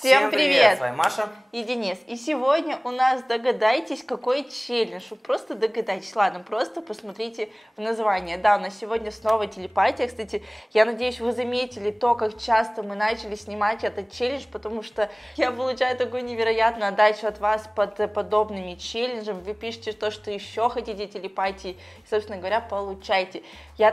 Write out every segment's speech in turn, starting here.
Всем привет! С вами Маша. И Денис. И сегодня у нас догадайтесь, какой челлендж. Вы просто догадайтесь. Ладно, просто посмотрите в название. Да, у нас сегодня снова телепатия. Кстати, я надеюсь, вы заметили то, как часто мы начали снимать этот челлендж, потому что я получаю такую невероятную отдачу от вас под подобными челленджами. Вы пишете то, что еще хотите телепатии. И, собственно говоря, получайте. Я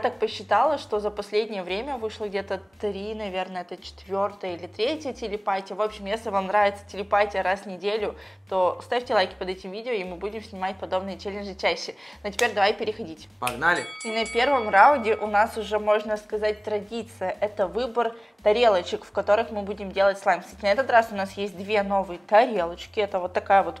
так посчитала, что за последнее время вышло где-то три, наверное, это четвертая или третья телепатия. В общем, общем, если вам нравится телепатия раз в неделю, то ставьте лайки под этим видео, и мы будем снимать подобные челленджи чаще. Но теперь давай переходить. Погнали! И на первом раунде у нас уже, можно сказать, традиция. Это выбор тарелочек, в которых мы будем делать слайм. Кстати, на этот раз у нас есть две новые тарелочки. Это вот такая вот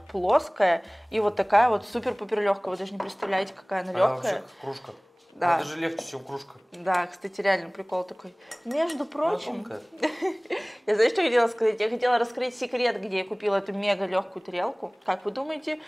плоская и вот такая вот супер-пупер легкая. Вы даже не представляете, какая она легкая. А, кружка. Да. Это же легче, чем кружка. Да, кстати, реально прикол такой. Между прочим, я знаешь, что хотела сказать? Я хотела раскрыть секрет, где я купила эту мега легкую тарелку. Как вы думаете?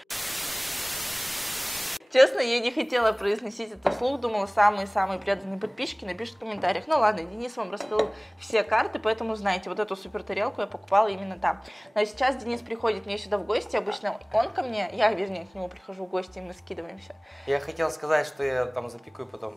Честно, я не хотела произносить это вслух, думала, самые-самые преданные подписчики напишут в комментариях. Ну ладно, Денис вам раскрыл все карты, поэтому знаете, вот эту супер тарелку я покупала именно там. Но сейчас Денис приходит мне сюда в гости, обычно он ко мне, я, вернее, к нему прихожу в гости, и мы скидываемся. Я хотела сказать, что я там запикаю потом,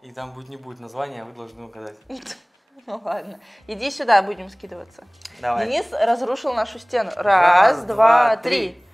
и там будет не будет названия, а вы должны угадать. Ну ладно. Иди сюда, будем скидываться. Давай. Денис разрушил нашу стену. Раз, Раз два, три. три.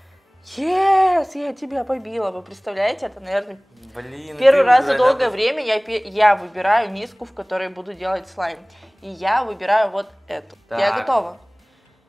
Yes, я тебя побила. Вы представляете, это, наверное, Блин, первый раз за долгое да? время я, я выбираю миску, в которой буду делать слайм. И я выбираю вот эту. Так. Я готова.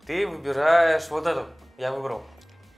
Ты выбираешь вот эту. Я выбрал.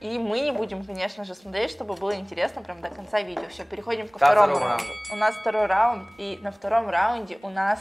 И мы не будем, конечно же, смотреть, чтобы было интересно прям до конца видео. Все, переходим ко второму раунду. раунду. У нас второй раунд, и на втором раунде у нас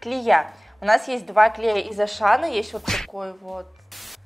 клея. У нас есть два клея из Ашана, есть вот такой вот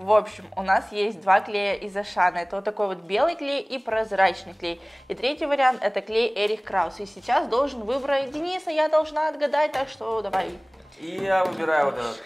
в общем, у нас есть два клея из Ашана. Это вот такой вот белый клей и прозрачный клей. И третий вариант это клей Эрих Краус. И сейчас должен выбрать Дениса, я должна отгадать, так что давай. И я выбираю вот этот.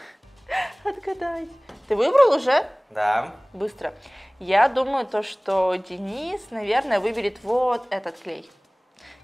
Отгадать. Ты выбрал уже? Да. Быстро. Я думаю, то, что Денис, наверное, выберет вот этот клей.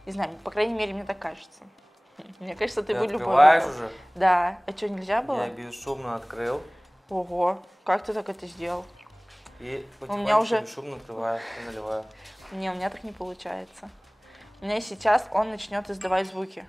Не знаю, по крайней мере, мне так кажется. Мне кажется, ты, ты бы любой уже? Да. А что, нельзя было? Я бесшумно открыл. Ого. Как ты так это сделал? И у меня уже шумно открываю и наливаю. Не, у меня так не получается. У меня сейчас он начнет издавать звуки.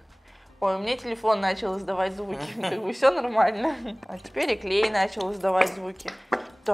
Ой, у меня телефон начал издавать звуки. Как бы все нормально. А теперь и клей начал издавать звуки. У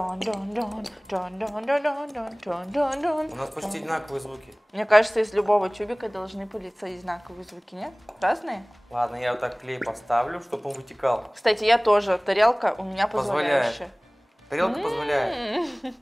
нас почти одинаковые звуки. Мне кажется, из любого тюбика должны пылиться одинаковые звуки, нет? Разные? Ладно, я вот так клей поставлю, чтобы он вытекал. Кстати, я тоже. Тарелка у меня позволяющая. Позволяет. Тарелка позволяет.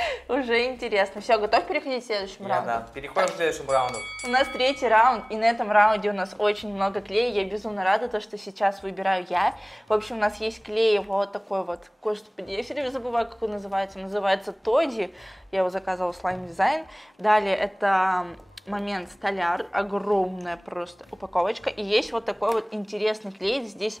Уже интересно. Все, готов переходить к следующему Я, раунду? Да, переходим к следующему раунду. У нас третий раунд, и на этом раунде у нас очень много клея. Я безумно рада, то, что сейчас выбираю я. В общем, у нас есть клей вот такой вот. Господи, я все время забываю, как он называется. называется Тоди. Я его заказывала в Slime Design. Далее это момент столяр, огромная просто упаковочка. И есть вот такой вот интересный клей. Здесь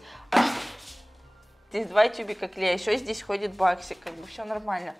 Здесь два тюбика клея, еще здесь ходит баксик, как бы все нормально.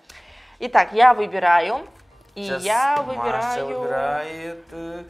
Итак, я выбираю. И Сейчас я выбираю... Маша выбирает... Э,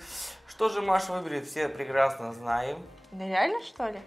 что же Маша выберет, все прекрасно знаем. Да реально, что ли?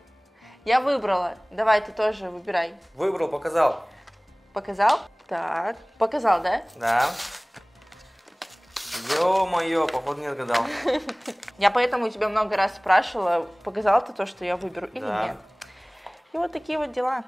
Я выбрала. Давай, ты тоже выбирай. Выбрал, показал. Показал? Так. Показал, да? Да. Ё-моё, походу не отгадал. Я поэтому у тебя много раз спрашивала, показал ты то, что я выберу или нет. И вот такие вот дела.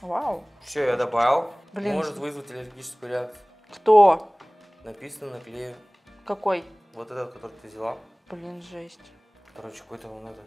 Вау. Все, я добавил. Блин. Может вызвать аллергическую реакцию. Кто? Написано на клее. Какой? Вот этот, который ты взяла. Блин, жесть. Короче, какой-то он это.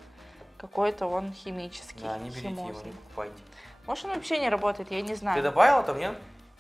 Какой-то он химический. Да, не берите химозный. его, не покупайте. Может, он вообще не работает, я не знаю. Ты добавила там, нет?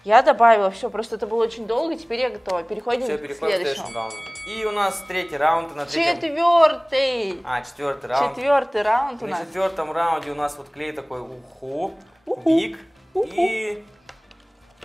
Я добавила, все, просто это было очень долго, теперь я готова. Переходим все, к следующему. к раунду. И у нас третий раунд. На третьем... Четвертый! А, четвертый раунд. Четвертый раунд у нас. На четвертом раунде у нас вот клей такой уху, биг и...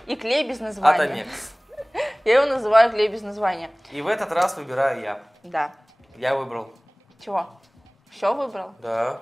И клей без названия. Атомекс. Я его называю клей без названия. И в этот раз выбираю я. Да. Я выбрал. Чего? Все выбрал? Да.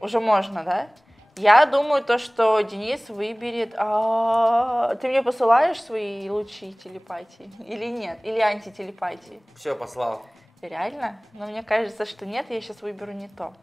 Уже можно, да? Я думаю, то, что Денис выберет... А, ты мне посылаешь свои лучшие телепатии? Или нет? Или антителепатии? Все, послал. Реально? Но мне кажется, что нет, я сейчас выберу не то.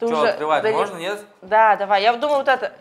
Ты что, уже... открывать да, можно, нет? Да, давай. Я думаю, вот это...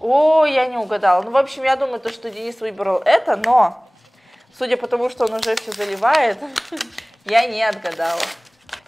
О, я не угадала. Ну, в общем, я думаю, то, что Денис выбрал это, но, судя по тому, что он уже все заливает, я не отгадала.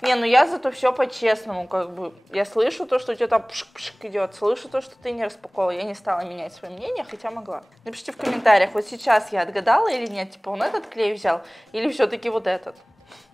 Не, ну я зато все по-честному, как бы. Я слышу то, что у тебя там пшик-пшик идет, слышу то, что ты не распаковала. Я не стала менять свое мнение, хотя могла. Напишите в комментариях, вот сейчас я отгадала или нет, типа он этот клей взял, или все-таки вот этот.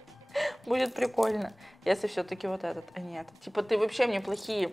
Будет прикольно, если все-таки вот этот, а нет. Типа ты вообще мне плохие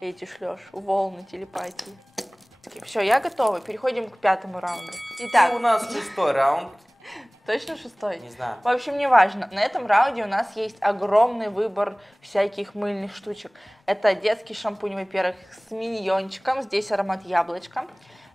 эти шлешь, волны телепатии. Все, я готова. Переходим к пятому раунду. Итак, И у нас шестой раунд. точно шестой? Не знаю. В общем, неважно. На этом раунде у нас есть огромный выбор всяких мыльных штучек. Это детский шампунь, во-первых, с миньончиком. Здесь аромат яблочко.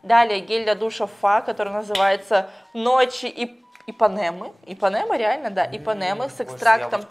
Далее гель для душа Фа, который называется Ночи и Ипанемы. Ипанема, реально, да, Ипанемы с экстрактом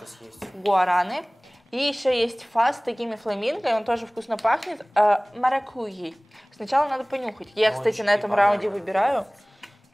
гуараны. И еще есть фас с такими фламинго, и он тоже вкусно пахнет, э, маракуйей. Сначала надо понюхать. Я, кстати, Ночь на этом раунде выбираю.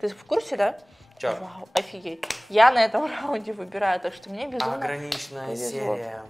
Ты в курсе, да? Чё? Вау, офигеть. Я на этом раунде выбираю, так что мне безумно... Ограниченная повезло. серия.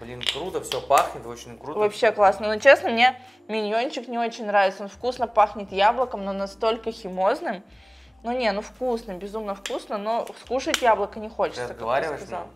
Блин, круто, все пахнет, очень круто. Вообще классно. Но честно, мне миньончик не очень нравится. Он вкусно пахнет яблоком, но настолько химозным. Ну не, ну вкусно, безумно вкусно, но скушать яблоко не Ты хочется, как я разговариваешь? сказала.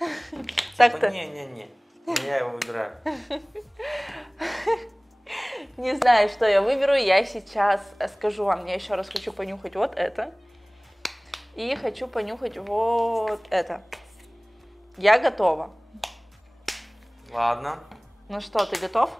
ну? Так-то. Типа, Не-не-не. Я его выбираю. Не знаю, что я выберу. Я сейчас скажу вам. Я еще раз хочу понюхать вот это. И хочу понюхать вот это. Я готова. Ладно. Ну что, ты готов?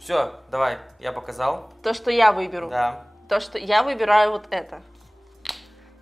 Все, давай, я показал. То, что я выберу. Да. То, что я выбираю вот это.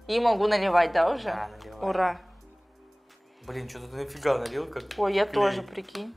И могу наливать, да, уже? Да, наливай. Ура. Блин, что-то нафига налил, как... Ой, я клей. тоже, прикинь.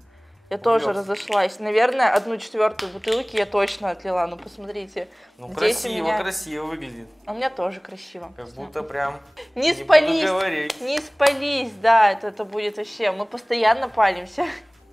Я тоже Увлёкся. разошлась. Наверное, одну четвертую бутылки я точно отлила. Ну, посмотрите. Ну, Здесь красиво, меня- красиво выглядит. А у меня тоже красиво. Как будто прям... Не не спались, не спались, да, это, это будет вообще, мы постоянно палимся.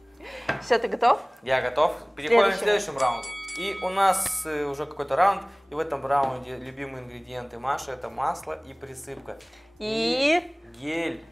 Все, ты готов? Я готов. Переходим к следующему раунду. И у нас э, уже какой-то раунд. И в этом раунде любимые ингредиенты Маши это масло и присыпка. И гель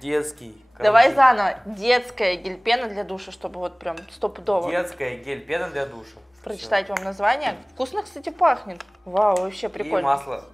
детский. давай короче, заново. Детская гель-пена для душа, чтобы вот прям стопудово Детская гель-пена для душа. прочитать вам название. Вкусно, кстати, пахнет. Вау, вообще Всё. И прикольно. масло.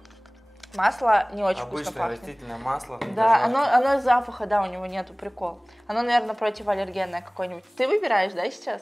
Масло не очень вкусно Обычное пахнет. растительное масло. Да, оно, оно запаха, да, у него нету, прикол. Оно, наверное, противоаллергенное какое-нибудь. Ты выбираешь, да, сейчас?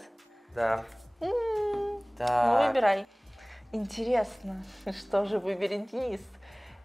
Да. М, Ну, Так. выбирай. Интересно, что же выберет Денис?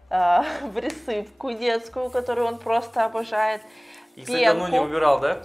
А, присыпку детскую, которую он просто обожает. И, кстати, давно не пенку. выбирал, да?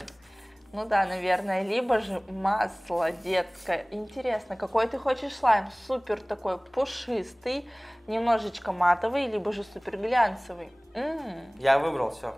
Ну да, наверное, либо же масло детское. Интересно, какой ты хочешь слайм? Супер такой пушистый, немножечко матовый, либо же супер глянцевый. М, Я выбрал, все.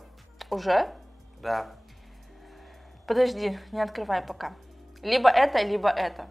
уже? Да. Подожди, не открывай пока. Либо это, либо это.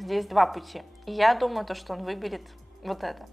Здесь два пути. И я думаю, то, что он выберет вот это.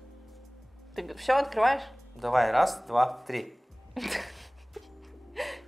Ты все открываешь? Давай, раз, два, три.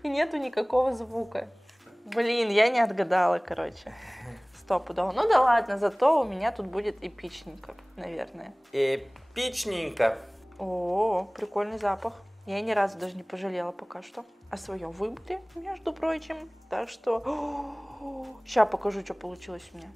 И нету никакого звука. Блин, я не отгадала, короче. Стопудово. Ну да ладно, зато у меня тут будет эпичненько, наверное. Эпичненько. О, прикольный запах. Я ни разу даже не пожалела пока что о своем выборе, между прочим. Так что... Сейчас покажу, что получилось у меня.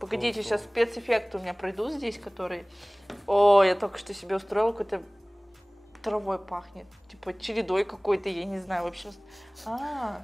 Погодите, сейчас спецэффекты у меня пройдут здесь, которые... О, я только что себе устроила какой-то травой пахнет. Типа чередой какой-то, я не знаю. В общем, а,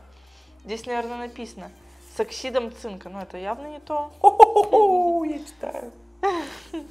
здесь, наверное, написано с оксидом цинка. Но это явно не то. Хо-хо-хо, Я читаю.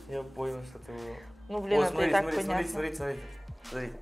Я понял, что ты. Ну, блин, О, это смотри, и так смотри, понятно. смотри, смотри, смотри. Смотри.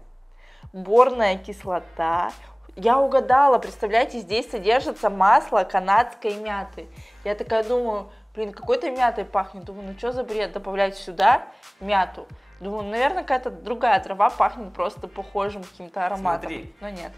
борная кислота. Я угадала, представляете, здесь содержится масло канадской мяты. Я такая думаю, блин, какой-то мятой пахнет. Думаю, ну что за бред добавлять сюда мяту? Думаю, наверное, какая-то другая трава пахнет просто похожим каким-то ароматом. Смотри. Но нет.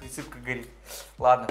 Присыпка горит. Ладно.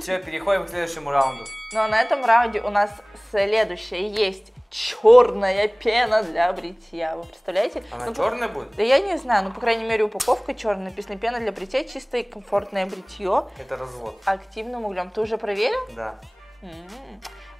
Все, переходим к следующему раунду. Ну а на этом раунде у нас следующее есть черная пена для бритья. Вы представляете? Она Ну, по- черная будет? Да я не знаю, ну, по крайней мере, упаковка черная. Написано пена для бритья, чистое и комфортное бритье Это развод. активным углем. Ты уже проверил? Да. М.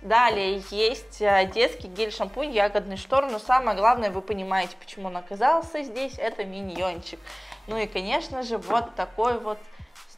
Далее есть э, детский гель-шампунь ягодный штор, но самое главное, вы понимаете, почему он оказался здесь, это миньончик. Ну и, конечно же, вот такой вот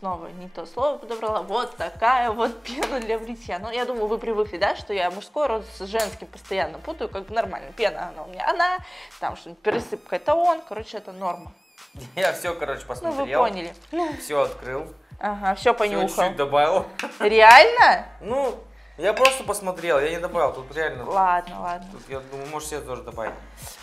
снова не то слово подобрала. Вот такая вот пена для бритья. Ну, я думаю, вы привыкли, да, что я мужской род с женским постоянно путаю, как нормально. Пена, она у меня она, там что-нибудь пересыпка, это он. Короче, это норма. Я все, короче, Ну, посмотрел. вы поняли. Все открыл. Ага, все понюхал. чуть-чуть добавил. Реально? Ну, я просто посмотрел, я не добавил. Тут реально, Ладно, ладно. тут, я думаю, можешь себе тоже добавить.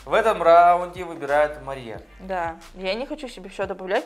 В этом раунде выбирает Мария. Да, я не хочу себе все добавлять.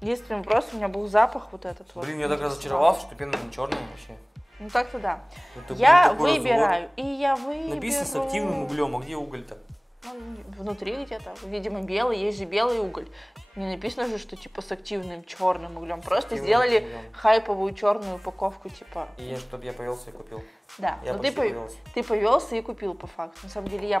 Единственный вопрос, у меня был запах вот этот вот. Блин, я так разочаровался, что пена не черная вообще. Ну так-то да. Это, блин, я выбираю, и я выберу. Написано с активным углем, а где уголь-то? Ну, внутри где-то, видимо, белый, есть же белый уголь. Не написано же, что типа с активным черным углем. Просто активным сделали углем. хайповую черную упаковку, типа. И я, чтобы я повелся и купил. Да, Я но ты, почти пов- повелся. ты повелся и купил по факту. На самом деле я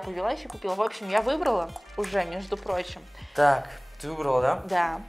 повелась и купила. В общем, я выбрала уже, между прочим. Так, ты выбрала, да? Да.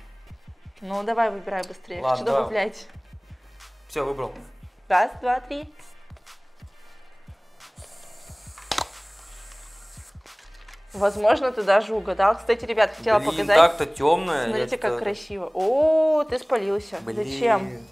Ну, давай выбирай быстрее. Ладно, Хочу добавлять. Все, выбрал. Раз, два, три. Возможно, ты даже угадал. Кстати, ребят, хотела Блин, показать. так-то темная. Смотрите, как красиво. О, ты спалился. Зачем?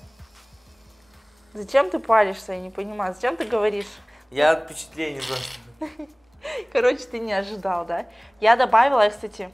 Зачем ты палишься, я не понимаю. Зачем ты говоришь? Я от впечатлений просто. Короче, ты не ожидал, да? Я добавила, я, кстати,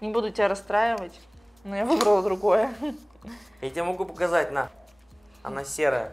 не буду тебя расстраивать, но я выбрала другое. Я тебе могу показать, на. Она серая.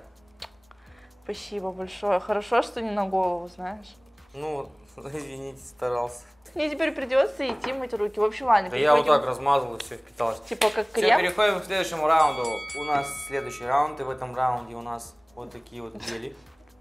Спасибо большое. Хорошо, что не на голову, знаешь. Ну, извините, старался. Мне теперь придется идти мыть руки. В общем, ладно, Да я вот так размазал и все впиталось. Типа как Все, крем. переходим к следующему раунду. У нас следующий раунд, и в этом раунде у нас вот такие вот гели.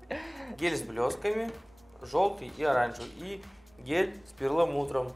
Гель с блесками, желтый и оранжевый. И гель с перламутром.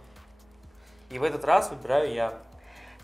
И в этот раз выбираю я.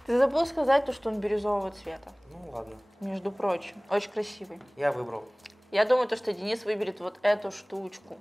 Ты забыл сказать то, что он бирюзового цвета. Ну ладно, Между прочим. Очень красивый. я выбрал. Я думаю, то, что Денис выберет вот эту штучку.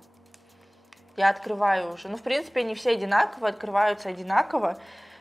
Я открываю уже. Ну, в принципе, они все одинаковые, открываются одинаково.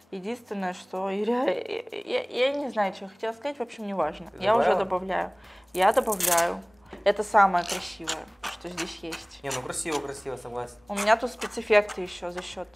Единственное, что я, я- я- не знаю, что я хотела сказать, в общем, не важно. Я уже добавляю. Я добавляю. Это самое красивое, что здесь есть. Не, ну красиво, красиво, согласен. У меня тут спецэффекты еще за счет,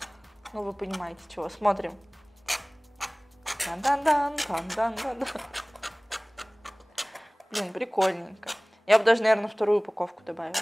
ну, вы понимаете, чего. Смотрим. Дан-дан-дан, дан-дан-дан. Блин, прикольненько. Я бы даже, наверное, вторую упаковку добавила.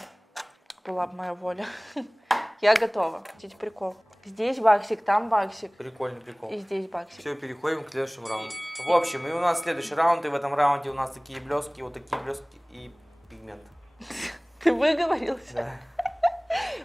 Была бы моя воля. Я готова. Видите, прикол. Здесь баксик, там баксик. Прикольный прикол. И здесь баксик. Все, переходим к следующему раунду. В общем, и у нас следующий раунд, и в этом раунде у нас такие блески, вот такие блески и пигмент. Ты выговорился? Да.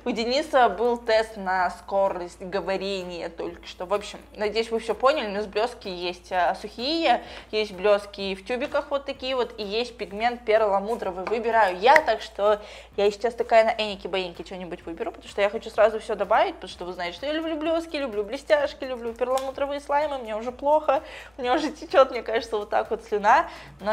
У Дениса был тест на скорость говорения только что. В общем, надеюсь, вы все поняли. У нас блески есть а, сухие, есть блески в тюбиках вот такие вот, и есть пигмент перламутровый. Выбираю я, так что я сейчас такая на энике баиньке что-нибудь выберу, потому что я хочу сразу все добавить, потому что вы знаете, что я люблю блески, люблю блестяшки, люблю перламутровые слаймы, мне уже плохо, мне уже течет, мне кажется, вот так вот слюна, но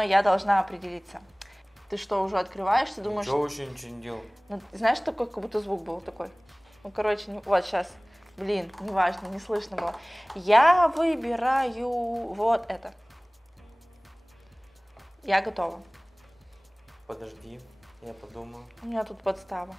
я должна определиться. Ты что, уже открываешь? Ты думаешь, Ничего вообще ничего не делал. ну, знаешь, такой, как будто звук был такой. Ну, короче, не- вот сейчас. Блин, неважно, не слышно было. Я выбираю вот это. Я готова. Подожди, я подумаю. У меня тут подстава.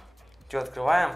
Что, открываем?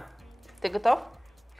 Ты готов?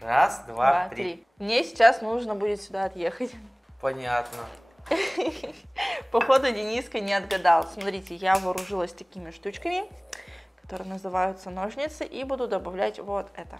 Раз, два, три. Мне сейчас нужно будет сюда отъехать. Понятно. Походу, Дениска не отгадал. Смотрите, я вооружилась такими штучками, которые называются ножницы, и буду добавлять вот это.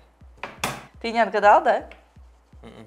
Ты не отгадал, да? Мгм.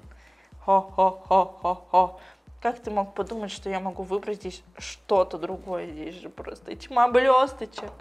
Хо-хо-хо-хо-хо. Как ты мог подумать, что я могу выбрать здесь что-то другое? Здесь же просто тьма блесточек.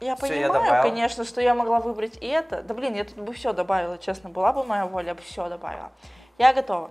Я Всё, я понимаю, добавил. конечно, что я могла выбрать и это. Да блин, я тут бы все добавила, честно. Была бы моя воля, я бы все добавила. Я готова.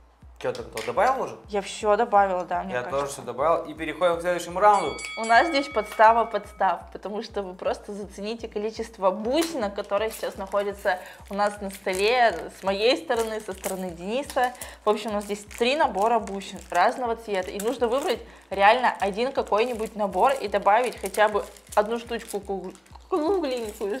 Что, ты кто, добавил уже? Я все добавила, да, мне я кажется. тоже все добавил. И переходим к следующему раунду. У нас здесь подстава подстав, потому что вы просто зацените количество бусинок, которые сейчас находятся у нас на столе с моей стороны, со стороны Дениса. В общем, у нас здесь три набора бусин разного цвета. И нужно выбрать реально один какой-нибудь набор и добавить хотя бы одну штучку круг- кругленькую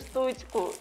штучку.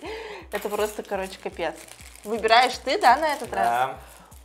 Это просто, короче, капец. Выбираешь ты, да, на этот раз?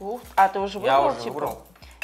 Ух, а ты уже Я выбрал, уже типа? выбрал.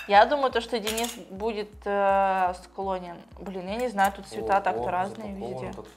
Я думаю, то, что Денис будет э, склонен. Блин, я не знаю, тут цвета так-то разные везде. тут.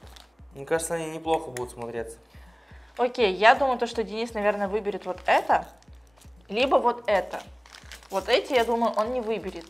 Мне кажется, они неплохо будут смотреться. Окей, я думаю, то, что Денис, наверное, выберет вот это, либо вот это. Вот эти, я думаю, он не выберет.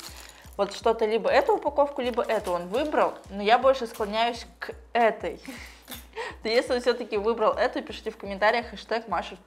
Вот что-то либо эту упаковку, либо эту он выбрал, но я больше склоняюсь к этой. То если он все-таки выбрал эту, пишите в комментариях хэштег Маша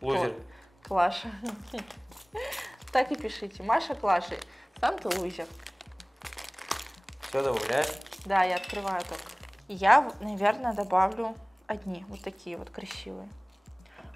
Лузер. Клаша. Так и пишите. Маша Клаши. Сам ты лузер. Все, добавляешь. Да, я открываю только. Я, наверное, добавлю одни. Вот такие вот красивые.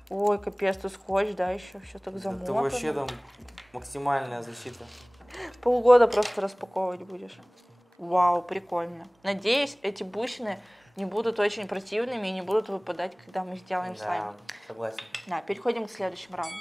Ой, капец, ты скотч, да, еще все так замотано. Это вообще там максимальная защита. Полгода просто распаковывать будешь. Вау, прикольно. Надеюсь, эти бусины не будут очень противными и не будут выпадать, когда мы сделаем слайм. Да, согласен. Да, переходим к следующему раунду.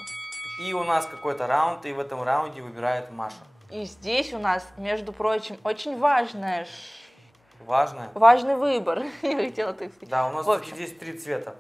И у нас какой-то раунд, и в этом раунде выбирает Маша. И здесь у нас, между прочим, очень важное, ш- Важно. важный выбор. Я хотела так сказать. Да, у нас общем. здесь три цвета.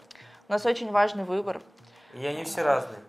У нас очень важный выбор. И они все разные.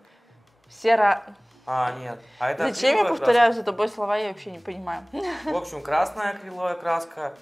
Все ра... А, нет. А это Зачем я повторяю за тобой слова, я вообще не понимаю. краска. В общем, красная акриловая краска,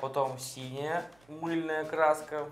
потом синяя мыльная краска.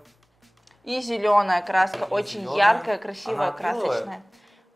И зеленая краска, И очень зелёная. яркая, красивая, Она красочная.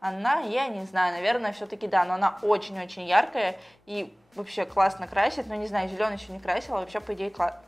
Она, я не знаю, наверное, все-таки да, но она очень-очень яркая и вообще классно красит. Но не знаю, зеленый еще не красила, вообще, по идее, кла-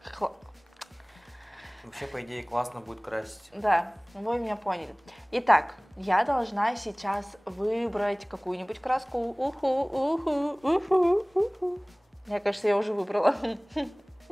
Вообще, по идее, классно будет красить. Да, вы меня поняли. Итак, я должна сейчас выбрать какую-нибудь краску. Уху, уху, уху, уху. Мне кажется, я уже выбрала.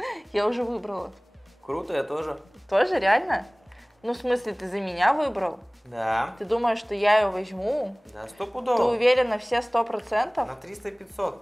Я уже выбрала. Круто, я тоже. Тоже реально? Ну, в смысле, ты за меня выбрал? Да. Ты думаешь, что я ее возьму? Да, Ты стопудово. уверена все сто процентов? На 300-500.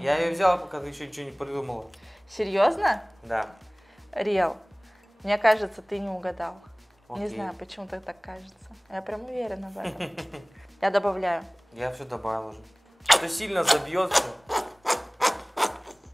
Я ее взял, пока ты еще ничего не придумала. Серьезно? Да. Рел. Мне кажется, ты не угадал. Не Окей. знаю, почему так так кажется. Я прям уверена в этом. Я добавляю. Я все добавил уже. Что сильно забьется.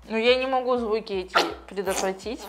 Ну, я не могу звуки эти предотвратить.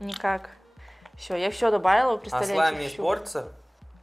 Никак. Все, я все добавила, вы А слайм не испортится?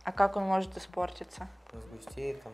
А как он может испортиться? Сгустеет там.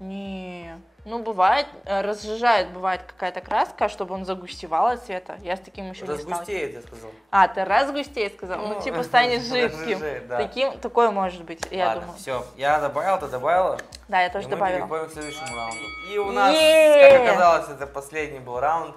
Не, ну бывает, э, разжижает, бывает какая-то краска, чтобы он загустевал от цвета. Я с таким еще разгустеет, не Разгустеет, я сказал. А, ты разгустеет сказал, ну, ну типа станет жидким. Да. Таким, такое может быть, я Ладно, думаю. все, я добавил, ты добавила. Да, я тоже и добавила. мы переходим к следующему раунду. И у нас, как оказалось, это последний был раунд.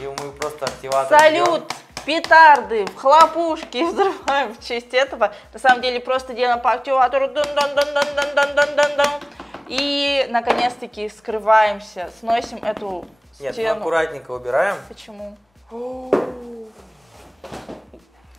И мы просто активатор Салют! Бьем петарды, в хлопушки взрываем в честь этого. На самом деле просто делаем по активатору. Дун -дун -дун -дун -дун -дун -дун -дун. И наконец-таки скрываемся, сносим эту Нет, стену. аккуратненько убираем. Почему?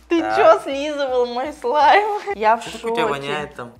Ты Так. чё слизывал мой слайм? Я в шоке. у тебя воняет там?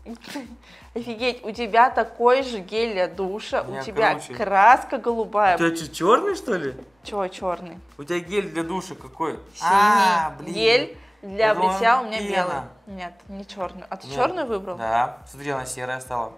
Офигеть, у тебя такой же гель для душа, У меня у тебя круче. краска голубая. тебя что, черный что ли? Чего черный? У тебя гель для душа какой? Синий. А, блин. Гель для Я бритья у меня белый. Нет, не черный. А ты Нет. черный выбрал? Да, смотри, она серая стала.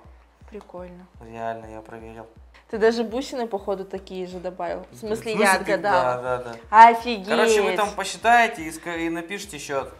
Прикольно. Реально, я проверил. Ты даже бусины, походу, такие же добавил. В смысле, я отгадала. Да, да, да. Офигеть. Короче, вы там посчитаете и, и напишите счет.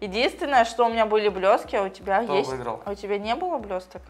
Единственное, что у меня были блески, а у тебя Кто есть. выиграл? А у тебя не было блесток?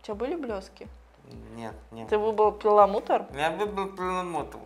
У тебя были блески? Нет, нет. Ты выбрал перламутр, Я был перемотал.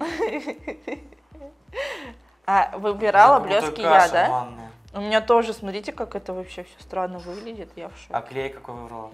а выбирала блески я, да? У меня тоже, смотрите, как это вообще все странно выглядит. Я в шоке. А клей какой выбрала?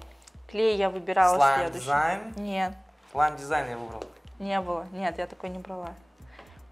Клей я выбирала Слайм следующий. дизайн. Нет, Слайм дизайн я выбрал. не было. Нет, я такой не брала.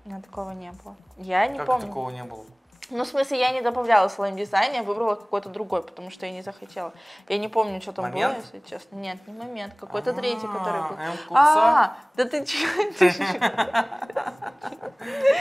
У меня такого не было. Я не как помню. такого не было? Ну, в смысле, я не добавляла слайм дизайн, я выбрала какой-то другой, потому что я не захотела. Я не помню, что там Момент? было, если честно. Нет, не момент, какой-то третий, который был. А, да ты?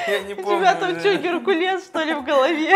Я не У помню. тебя там что, Геркулес, что ли, в голове?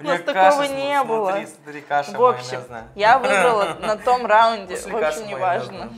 У У нас такого не было. В общем, я выбрала на том раунде, в общем, не важно.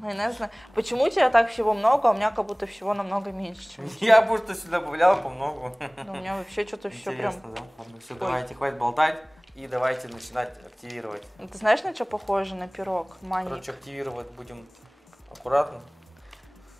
Майонезная. Почему у тебя так всего много, а у меня как будто всего намного меньше, чем? Я просто сюда добавлял по многу. Ну, У меня вообще что-то все прям... Да? Ладно, все, давайте, хватит болтать. И давайте начинать активировать. Ты знаешь, на что похоже? На пирог, маник. Короче, активировать будем аккуратно.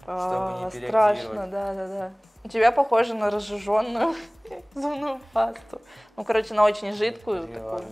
А, чтобы не страшно, да, да, да. У тебя похоже на разжиженную зубную пасту. Ну, короче, на очень жидкую такую.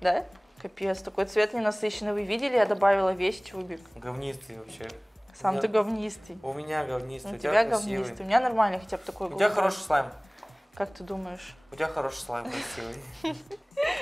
Да? Капец, такой цвет ненасыщенный. Вы видели? Я добавила весь тюбик. Говнистый вообще. Сам Да. ты говнистый. У меня говнистый, У у тебя тебя красивый. говнистый. У меня нормальный хотя бы такой У тебя хороший слайм. Как ты думаешь? У тебя хороший слайм, красивый.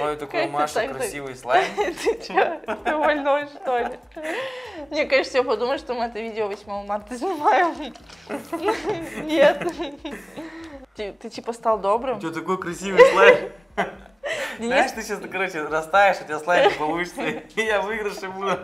Ой, такой Маша красивый слайм. Ты чё, ты больной, что ли? Мне, конечно, все подумают, что мы это видео 8 марта снимаем. Нет. Ты, типа стал У добрым? тебя такой красивый слайм. Знаешь, ты сейчас, короче, растаешь, у тебя слайм не получится, и я выигрыше буду.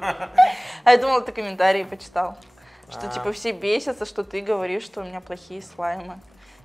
а я думала, ты комментарии почитал. Что А. типа все бесятся, что ты говоришь, что у меня плохие слаймы.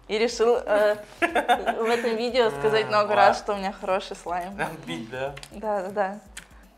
И решил э, в этом видео сказать много раз, что у меня хороший слайм. Прям бить, да? Да, да, да.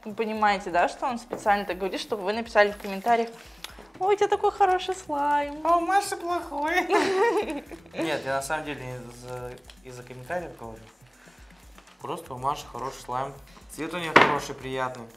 Вы понимаете, да, что он специально так говорит, чтобы вы написали в комментариях, ой, у тебя такой хороший слайм. А у Маши плохой. Нет, я на самом деле из-за комментариев говорю. Просто у Маши хороший слайм. Цвет у нее хороший, приятный.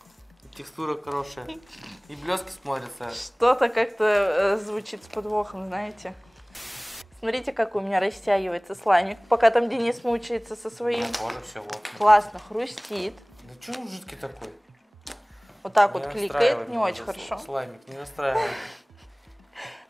и Текстура хорошая. И блески смотрятся. Что-то как-то э, звучит с подвохом, знаете. Смотрите, как у меня растягивается слаймик, пока там Денис мучается со своим. тоже все вот. Классно, хрустит. Да что он жидкий такой? Вот так вот Не кликает, расстраивай не очень хорошо. Слаймик, не расстраивай.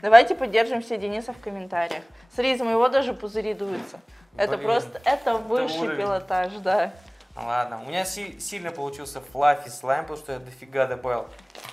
Давайте поддержим все Дениса в комментариях. Смотри, из моего даже пузыри дуются. Это Блин, просто, это высший уровень. пилотаж, да. Ладно, у меня си- сильно получился флаффи слайм, потому что я дофига добавил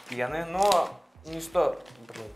пены, но ничто, блин.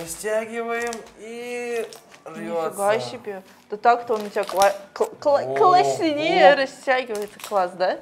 Растягиваем и рвется. Нифига себе. Да так-то он у тебя кла- кла- кла- О, класснее о. растягивается. Класс, да?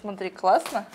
Смотри, классно.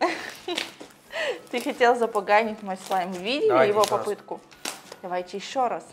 Ты хотел запоганить мой слайм. Видели Давайте его еще раз. попытку? Давайте еще раз.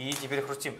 И теперь хрустим.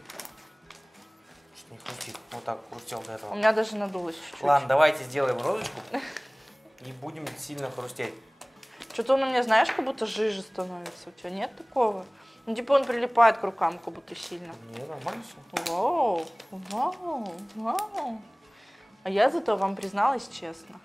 Что не хрустит? Вот так хрустел до У этого. меня даже надулось чуть-чуть. Ладно, давайте сделаем розочку и будем сильно хрустеть. Что-то он у меня, знаешь, как будто жиже становится. У тебя нет такого? Ну, типа он прилипает к рукам, как будто сильно. Не, нормально все. Вау, вау, вау. А я зато вам призналась честно,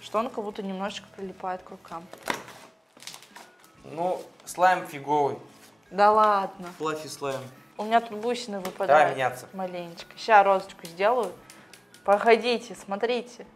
что он как будто немножечко прилипает к рукам. Ну, слайм фиговый. Да ладно. Флаффи слайм. У меня тут бусины Давай выпадают. меняться. Маленечко. Сейчас розочку сделаю. Погодите, смотрите.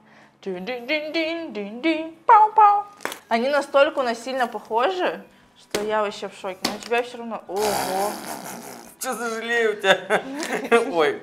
Пау-пау. Они настолько у нас сильно похожи, что я вообще в шоке. Но у тебя все равно... Ого. Что сожалею у тебя? Ой,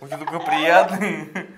у тебя такой приятный.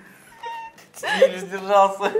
Еле сдержался.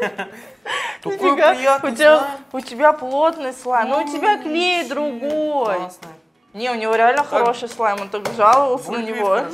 Такой приятный у тебя, у тебя плотный слайм, но у тебя клей другой. классно. Не, у него реально хороший слайм, он так жаловался на Булькает него.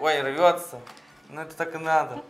Ой, рвется. Ну это так и надо.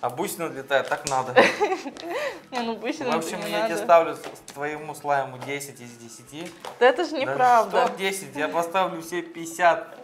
А бусина так надо. Не, ну бусины В общем, я тебе ставлю твоему слайму 10 из 10. Да это же Да неправда. Что 10? Я поставлю все 50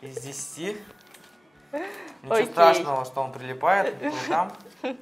из 10. Ничего страшного, что он прилипает рукам.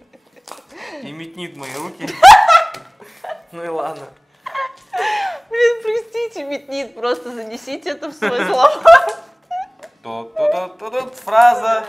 И метнит мои руки. Ну и ладно. Блин, простите, метнит, просто занесите это в свой словарь. Фраза.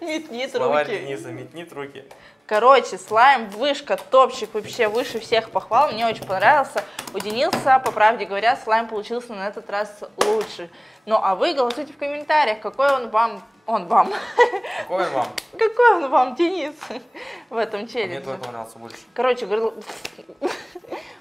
Метнит Словарь руки. Дениса, метнит руки. Короче, слайм, вышка, топчик, вообще выше всех похвал. Мне очень понравился. У Дениса, по правде говоря, слайм получился на этот раз лучше. Ну, а вы голосуйте в комментариях, какой он вам... Он вам. Какой он вам? Какой он вам, Денис, в этом А Мне челлендже. твой понравился больше. Короче,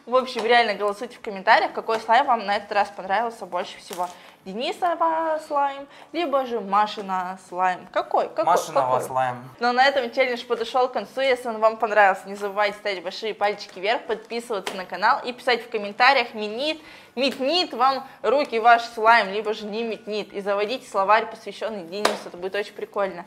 в общем, реально голосуйте в комментариях, какой слайм вам на этот раз понравился больше всего. Денисова слайм, либо же Машина слайм. Какой? Какой? Машиного Какой? слайм. Но на этом челлендж подошел к концу. Если он вам понравился, не забывайте ставить большие пальчики вверх, подписываться на канал и писать в комментариях «Минит», «Метнит вам руки ваш слайм», либо же «Не метнит». И заводите словарь, посвященный Денису. Это будет очень прикольно.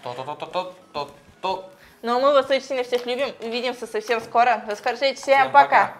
То-то-то-то-то-то. Ну а мы вас очень сильно всех любим. Увидимся совсем скоро. Скороче. Всем Всем пока. пока.